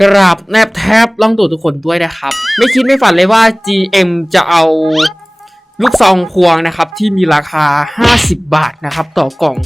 กราบแนบแทบล่องตัวทุกคนด้วยนะครับ ไม่คิดไม่ฝันเลยว่า GM จะเอาลูกซองพวงนะครับ ที่มีราคา 50 บาทนะครับ ต่อกล่อง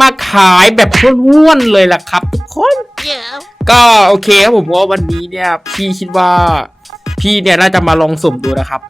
มาขายแบบห้วนๆเลยล่ะครับ ทุกคน Yeah. ก็โอเคครับผมว่าวันนี้เนี่ย พี่คิดว่าพี่เนี่ยน่าจะมาลองสุ่มดูนะครับ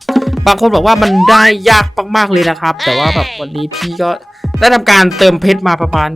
บางคนบอกว่ามันได้ยากมากๆเลยนะครับ แต่ว่าแบบวันนี้พี่ก็ได้ทำการเติมเพชรมาประมาณ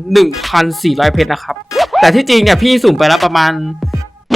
1,400 เพชรนะครับ แต่ที่จริงเนี่ยพี่สุ่มไปแล้วประมาณ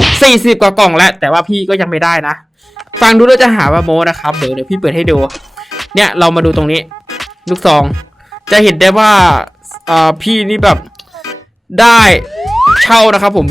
40 กว่ากล่องแล้ว แต่ว่าพี่ก็ยังไม่ได้นะ ฟังดูแล้วจะหาว่าโมนะครับ เดี๋ยวเดี๋ยวพี่เปิดให้ดู เนี่ยเรามาดูตรงนี้ ลูกซอง จะเห็นได้ว่าอ่อพี่นี่แบบได้เช่านะครับผม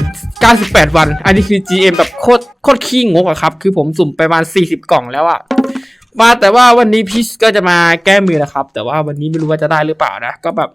98 วัน อันนี้คือ GM แบบโคตรโคตรขี้งกอะครับ คือผมสุ่มไปประมาณ 40 กล่องแล้วอะมาแต่ว่าวันนี้พี่ก็จะมาแก้มือนะครับ แต่ว่าวันนี้ไม่รู้ว่าจะได้หรือเปล่านะ ก็แบบ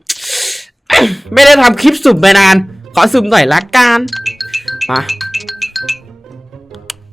ไม่ได้ทำคลิปสุ่มไปนาน ขอสุ่มหน่อยละกัน มา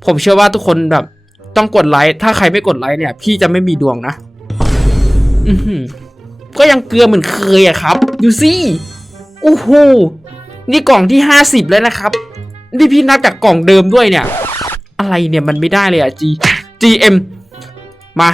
ผมเชื่อว่าทุกคนแบบ ต้องกดไลค์ถ้าใครไม่กดไลค์เนี่ย พี่จะไม่มีดวงนะก็ยังเกลือเหมือนเคยอะครับดูสิโอ้โหนี่กล่องที่ห้าสิบแล้วนะครับ นี่พี่นับจากกล่องเดิมด้วยเนี่ย อะไรเนี่ยมันไม่ได้เลยอะ G GM มา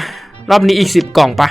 รอบนี้อีกสิบกล่องปะ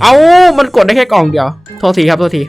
เอามันกดได้แค่กล่องเดียว โทษทีครับ โทษที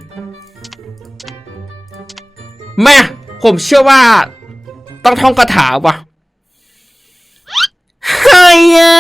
แม่ผมเชื่อว่าต้องท่องคาถาปะ เฮ้ยอะ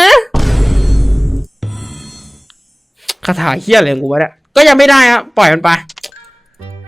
คาถาเฮี้ยอะไรของกูวะเนี่ยก็ยังไม่ได้อะปล่อยมันไป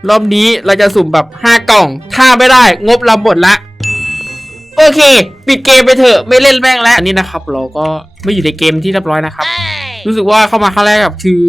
รอบนี้เราจะสุ่มแบบห้ากล่อง ถ้าไม่ได้งบเราหมดละ โอเค ปิดเกมไปเถอะไม่เล่นแม่งแล้วอันนี้นะครับ เราก็ไม่อยู่ในเกมที่เรียบร้อยนะครับ Hey. รู้สึกว่าเข้ามาครั้งแรกแบบคือ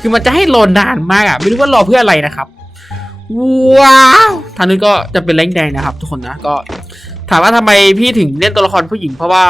คือมันจะให้รอนานมากอะไม่รู้ว่ารอเพื่ออะไรนะครับว้าวทางนี้ก็จะเป็นแรงแดงนะครับ ทุกคนนะก็ ถามว่าทำไมพี่ถึงเล่นตัวละครผู้หญิงเพราะว่า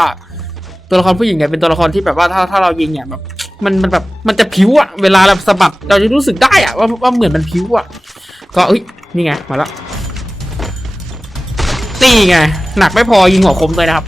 ตัวละครผู้หญิงเนี่ยเป็นตัวละครที่แบบว่าถ้าถ้าเรายิงเนี่ยแบบมันมันแบบมันจะผิวอะเวลาเราสะบัดเราจะรู้สึกได้อะว่าว่าเหมือนมันผิวอะก็เอ้ยนี่ไงมาแล้วนี่ไงหนักไม่พอยิงหัวคมเลยนะครับ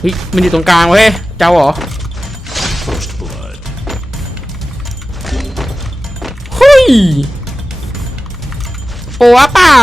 เฮ้ยมันอยู่ตรงกลางเว้ยเจ้าเหรอ First blood. เฮ้ยโปรวะเปล่า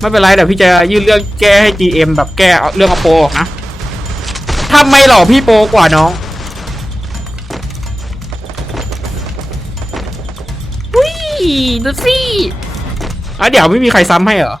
ไม่เป็นไรเดี๋ยวพี่จะยื่นเรื่องแก้ให้ GM แบบแก้เรื่องเอาโปรออกนะทำไมหรอพี่โปรกว่าน้องวิดูสิอะเดี๋ยวไม่มีใครซ้ำให้เหรอ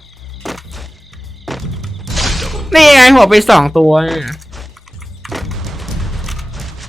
นี่ไงหัวไปสองตัว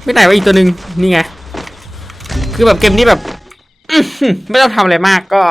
ไม่ไหนว่าอีกตัวหนึ่งนี่ไง คือแบบเกมนี้แบบ ไม่ต้องทำอะไรมากก็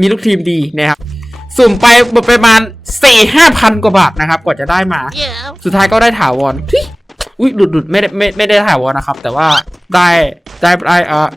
มีลูกทีมดีนะครับ สุ่มไปหมดไปประมาณสี่ห้าพันกว่าบาทนะครับกว่าจะได้มา Yeah. สุดท้ายก็ได้ถาวรทุยอุ้ยหลุดหลุดไม่ได้ไม่ไม่ได้ถาวรนะครับ แต่ว่าได้ได้ได้เออ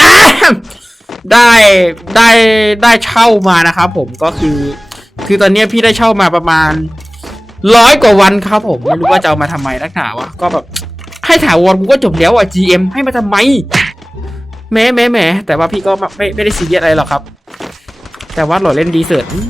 อ้ามได้ได้ได้เช่ามานะครับผมก็คือ คือตอนเนี้ยพี่ได้เช่ามาประมาณร้อยกว่าวันครับผมไม่รู้ว่าจะเอามาทำไมนักหนาวะก็แบบให้ถาวรกูก็จบแล้วอะ GM ให้มาทำไมแหม้แหม้แหม้แต่ว่าพี่ก็ไม่ไม่ได้ซีเรียสอะไรหรอกครับ แต่ว่าโหลดเล่นดีเสิร์ตอืม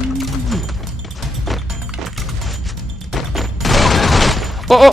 โอ้โอ้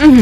อืม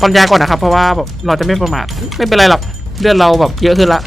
ปอนยาก่อนนะครับ เพราะว่าแบบเราจะไม่ประมาทไม่เป็นไรหรอกเลือดเราแบบเยอะขึ้นละ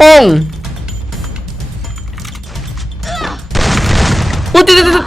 ป้งอุ๊ยเดี๋ยวเดี๋ยวเดี๋ยว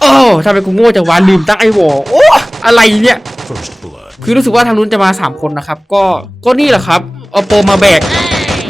โอ้ทำไมกูโง่จังวะลืมตั้งไอ้วอโอ้อะไรเนี่ย First blood. คือรู้สึกว่าทางนู้นจะมาสามคนนะครับ ก็ก็นี่แหละครับเอาโปรมาแบก Hey.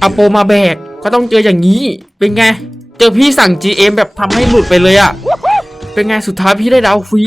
เอาโปรมาแบกก็ต้องเจออย่างนี้เป็นไง เจอพี่สั่ง GM แบบทำให้หลุดไปเลยอะเป็นไงสุดท้ายพี่ได้ดาวฟรี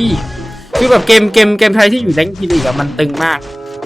คือแบบเกมเกมเกมไทยที่อยู่แรงค์พีลีกอะมันตึงมาก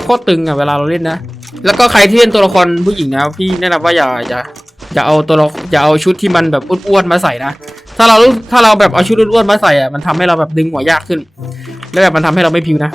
โคตรตึงอะเวลาเราเล่นนะ แล้วก็ใครที่เล่นตัวละครผู้หญิงนะพี่แนะนำว่าอย่าอย่าอย่าเอาตัวละอย่าเอาชุดที่มันแบบอ้วนๆมาใส่นะถ้าเรารู้ถ้าเราแบบเอาชุดอ้วนๆมาใส่อะมันทำให้เราแบบดึงหัวยากขึ้น แล้วแบบมันทำให้เราไม่พิวนะ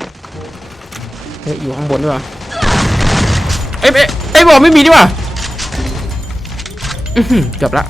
เฮ้ยอยู่ข้างบนด้วยวะเอ้ยเอ้ยเอ้ยบอกไม่มีดีกว่าอื้อหือเกือบละ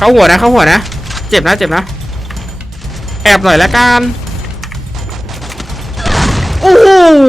เข้าหัวนะเข้าหัวนะ เจ็บนะเจ็บนะ แอบหน่อยละกัน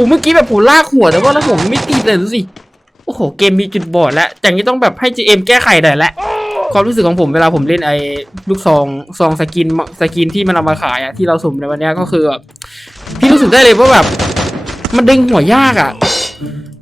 เมื่อกี้แบบผมลากหัวแต่ว่าแล้วผมไม่ตีเลยดูสิโอ้โหเกมมีจุดบอดแล้วอย่างนี้ต้องแบบให้ GM แก้ไขหน่อยละความรู้สึกของผมเวลาผมเล่นไอ้ลูกซองซองสกินสกินที่มันเอามาขายอะที่เราสุ่มในวันนี้ก็คือแบบพี่รู้สึกได้เลยว่าแบบ มันดึงหัวยากอะ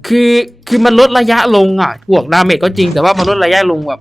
คือคือมันลดระยะลงอะบวกดาเมจก็จริงแต่ว่ามันลดระยะลงแบบ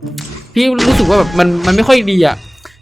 พี่รู้สึกว่าแบบมันมันไม่ค่อยดีอะ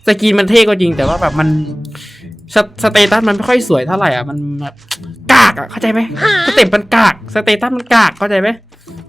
สกินมันเท่ก็จริงแต่ว่าแบบมัน สสเตตัสมันไม่ค่อยสวยเท่าไหร่อะมันแบบกากอะเข้าใจไหมสเต็ปมันกากสเตตัสมันกากเข้าใจไหม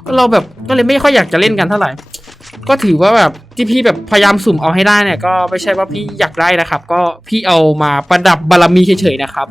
ก็เราแบบก็เลยไม่ค่อยอยากจะเล่นกันเท่าไหร่ ก็ถือว่าแบบที่พี่แบบพยายามสุ่มเอาให้ได้เนี่ยก็ไม่ใช่ว่าพี่อยากได้นะครับ ก็พี่เอามาประดับบารมีเฉยๆนะครับ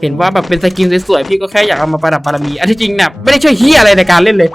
เห็นว่าแบบเป็นสกินสวยๆพี่ก็แค่อยากเอามาประดับบารมีอันที่จริงเนี่ยไม่ได้ช่วยเฮียอะไรในการเล่นเลย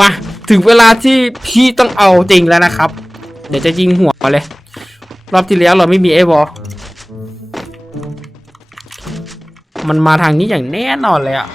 มาถึงเวลาที่พี่ต้องเอาจริงแล้วนะครับ เดี๋ยวจะยิงหัวเลย รอบที่แล้วเราไม่มีไอ้วอ มันมาทางนี้อย่างแน่นอนเลยอะ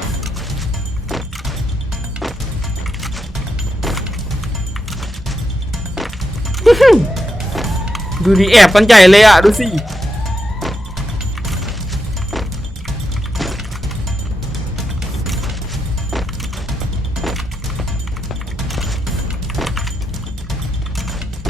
ดูดิแอบกันใหญ่เลยอะดูสิ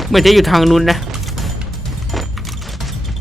เหมือนจะอยู่ทางนู้นนะ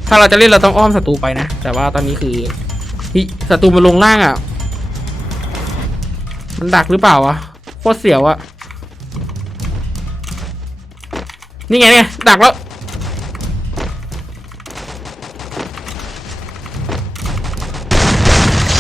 ถ้าเราจะเล่นเราต้องอ้อมศัตรูไปนะ แต่ว่าตอนนี้คือ ฮิศัตรูมันลงล่างอะ่ะ มันดักหรือเปล่าวะโคตรเสียวอะนี่ไงเนี่ยดักแล้ว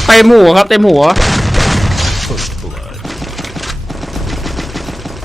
เต็มหัวครับ เต็มหัว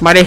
มาดิ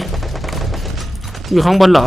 อยู่ข้างบนเหรอ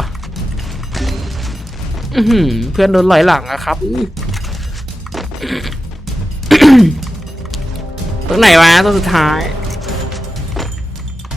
อเพื่อนโดนไหลหลังอะครับ ตรงไหนวะตัวสุดท้าย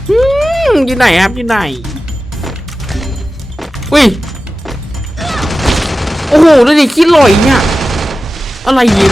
อืมอยู่ไหนครับอยู่ไหนอุ้ยโอ้โหดูดิคิดลอยเนี่ยอะไรยิง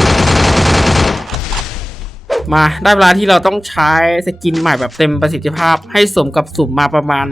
มาได้เวลาที่เราต้องใช้สกินใหม่แบบเต็มประสิทธิภาพ ให้สมกับสุ่มมาประมาณ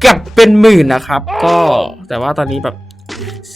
เกือบเป็นหมื่นนะครับ ก็แต่ว่าตอนนี้แบบ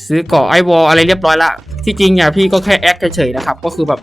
ซื้อเกาะไอวอลอะไรเรียบร้อยละที่จริงเนี่ยพี่ก็แค่แอคเฉยๆนะครับ ก็คือแบบ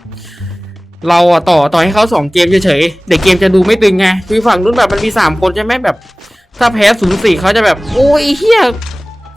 เราอะต่อต่อให้เขาสองเกมเฉยๆเด็กเกมจะดูไม่ตึงไงคือฝั่งนู้นแบบมันมีสามคนใช่ไหมแบบ ถ้าแพ้ศูนย์สี่เขาจะแบบโอ้ยเฮีย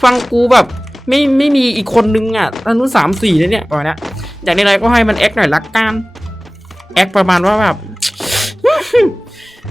ฟังกูแบบไม่ไม่มีอีกคนนึงอะตอนนู้นสามสี่เลยเนี่ยประมาณนี้อย่างนี้ไรก็ให้มันแอคหน่อยละกันแอคประมาณว่าแบบ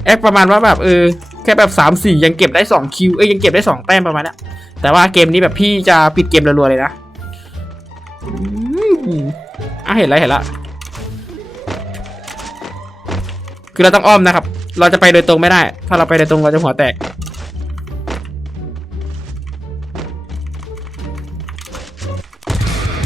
แอคประมาณว่าแบบเออแค่แบบสามสี่ยังเก็บได้สองคิวเอ้ยยังเก็บได้สองแต้มประมาณนี้แต่ว่าเกมนี้แบบพี่จะปิดเกมรัวๆเลยนะอะเห็นแล้วเห็นแล้ว คือเราต้องอ้อมนะครับ เราจะไปโดยตรงไม่ได้ ถ้าเราไปโดยตรงเราจะหัวแตก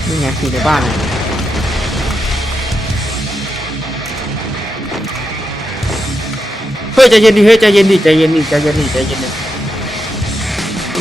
นี่ไงอยู่ในบ้านเฮ้ยใจเย็นดิเฮ้ยใจเย็นดิใจเย็นดิใจเย็นดิใจเย็นดิ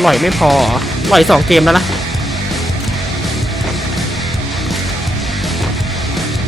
หล่อยไม่พอเหรอหล่อยสองเกมแล้วนะ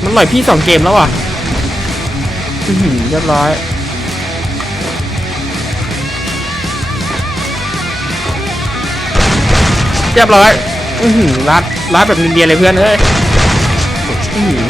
มันหล่อยพี่สองเกมแล้วอะ อื้อหือเรียบร้อย เรียบร้อย อือหือรัดรัดแบบนินเดียเลยเพื่อนเอ้ย อื้อหือ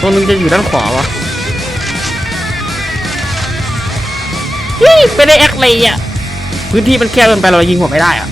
ตัวนึงจะอยู่ด้านขวาวะเฮ้ยไม่ได้แอคเลยอะ พื้นที่มันแคบเกินไปเรายิงหัวไม่ได้อะ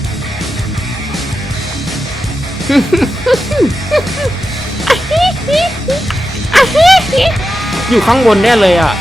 อยู่ข้างบนแน่เลยอะ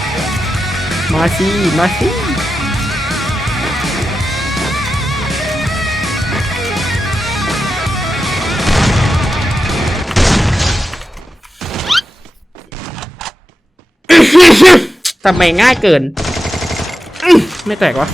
มาสิมาสิทำไมง่ายเกิน ไม่แตกวะ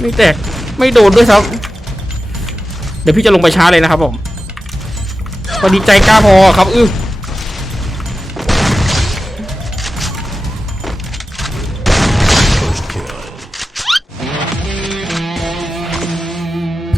ไม่แตกไม่โดนด้วยซ้ำเดี๋ยวพี่จะลงไปช้าเลยนะครับผมพอดีใจกล้าพอครับอื้อ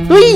เฮ้ย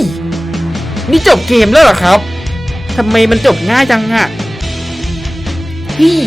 นี่จบเกมแล้วเหรอครับทำไมมันจบง่ายจังอะพี่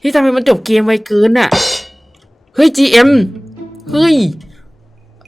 พี่ทำไมมันจบเกมไวเกินอะเฮ้ย GM เฮ้ย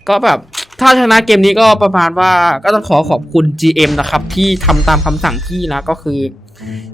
ก็แบบถ้าชนะเกมนี้ก็ประมาณว่าก็ต้องขอขอบคุณ GM นะครับ ที่ทำตามคำสั่งพี่นะก็คือ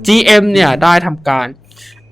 GM เนี่ยได้ทำการ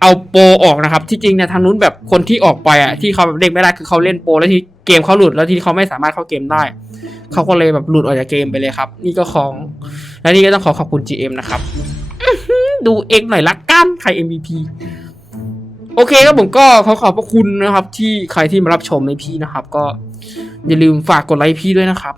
เอาโปรออกนะครับ ที่จริงเนี่ยทางนู้นแบบคนที่ออกไปอะที่เขาแบบเล่นไม่ได้คือเขาเล่นโปรแล้วที่เกมเขาหลุดแล้วที่เขาไม่สามารถเข้าเกมได้ เขาก็เลยแบบหลุดออกจากเกมไปเลยครับ นี่ก็ของ และนี่ก็ต้องขอขอบคุณ GM นะครับ ดูเองหน่อยละกันใคร MVP โอเคครับผมก็ขอขอบพระคุณนะครับ ที่ใครที่มารับชมในพี่นะครับ ก็อย่าลืมฝากกดไลค์พี่ด้วยนะครับ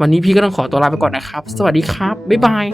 วันนี้พี่ก็ต้องขอตัวลาไปก่อนนะครับ สวัสดีครับ บ๊ายบาย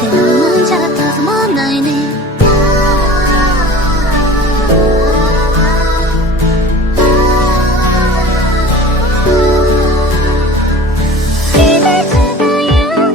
내 문자